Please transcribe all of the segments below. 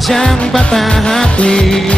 sedang patah hati.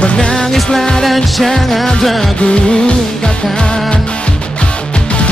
Menangislah dan jangan ragu Katakan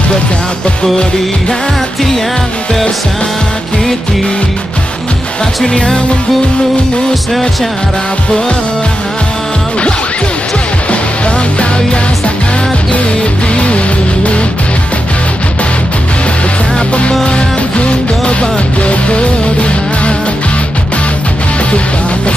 Betapa pedih hati yang tersakiti. Racun yang membunuhmu secara perlahan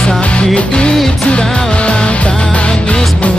sakit itu dalam tangismu.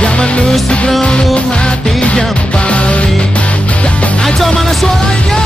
Yang menusuk relung hati yang paling Ayo mana suaranya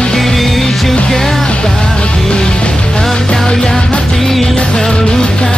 Terpungkiri juga bagi Engkau yang hatinya terluka.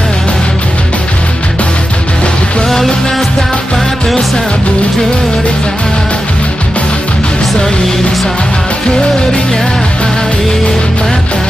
Peluk nastapa tersapu derita. Seiring saat keringnya air mata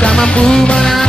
Tak mampu menahan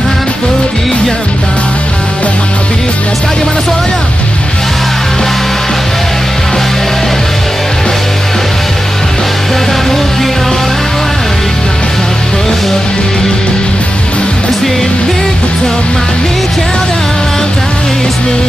temani kau dalam tangismu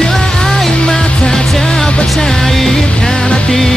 Bila air mata terpecahkan hati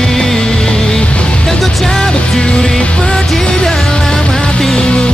Dan ku cabut duri di dalam hatimu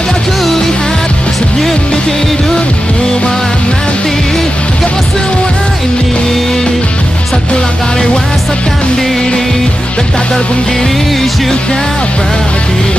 Agar ku lihat senyum di tidurmu malam nanti Anggaplah semua ini Satu langkah dewasakan diri Dan tak terpungkiri juga bagi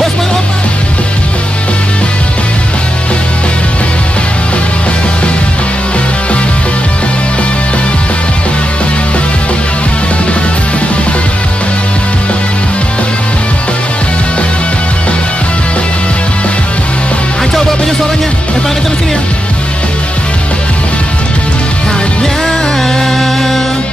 Bos Ayo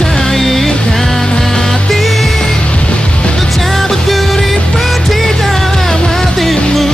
dapat cairkan hati. Ku cabut duri di dalam hatimu.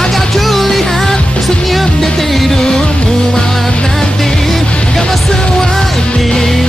Agar ku lihat senyum di tidurmu malam nanti. Anggaplah semua ini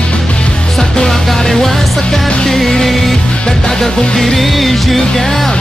Satu langkah dewasakan diri. Dan tak terpungkiri juga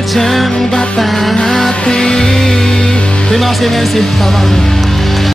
yang sedang patah hati. Terima kasih malam